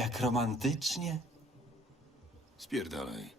jak romantycznie. Spierdalaj.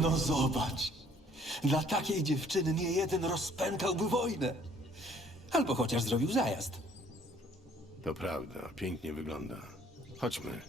No zobacz. Dla takiej dziewczyny nie jeden rozpętałby wojnę. Albo chociaż zrobił zajazd. To prawda, pięknie wygląda. Chodźmy.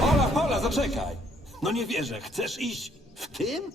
Hola, hola, zaczekaj! No nie wierzę, chcesz iść w tym?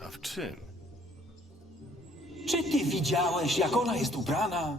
A w czym? Czy ty widziałeś, jak ona jest ubrana?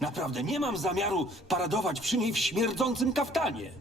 Naprawdę nie mam zamiaru paradować przy niej w śmierdzącym kaftanie.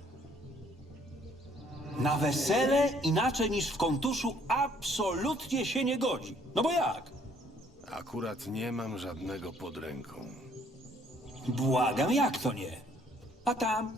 Na wesele inaczej niż w kontuszu absolutnie się nie godzi. No bo jak? Akurat nie mam żadnego pod ręką. Błagam, jak to nie? A tam?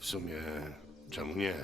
W sumie, czemu nie?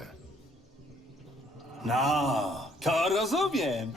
No, to rozumiem.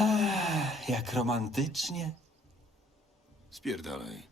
Ech, jak romantycznie. Spierdalaj.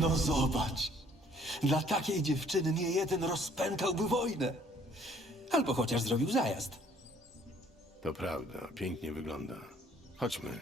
No zobacz. Dla takiej dziewczyny nie jeden rozpętałby wojnę. Albo chociaż zrobił zajazd. To prawda, pięknie wygląda. Chodźmy.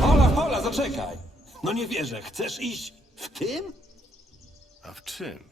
Hola, hola, zaczekaj. No nie wierzę, chcesz iść w tym? A w czym?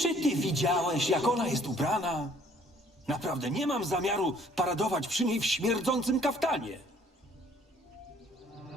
Czy ty widziałeś, jak ona jest ubrana? Naprawdę nie mam zamiaru paradować przy niej w śmierdzącym kaftanie.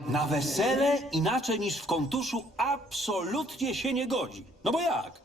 Na wesele inaczej niż w kontuszu absolutnie się nie godzi. No bo jak?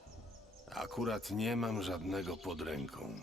Akurat nie mam żadnego pod ręką.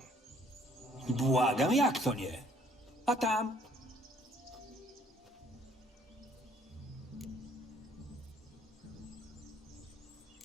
Błagam, jak to nie? A tam?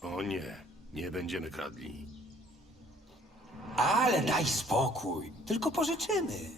O nie, nie będziemy kradli. Ale daj spokój. Tylko pożyczymy.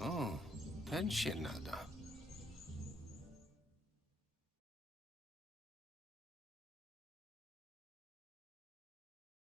O, ten się nada.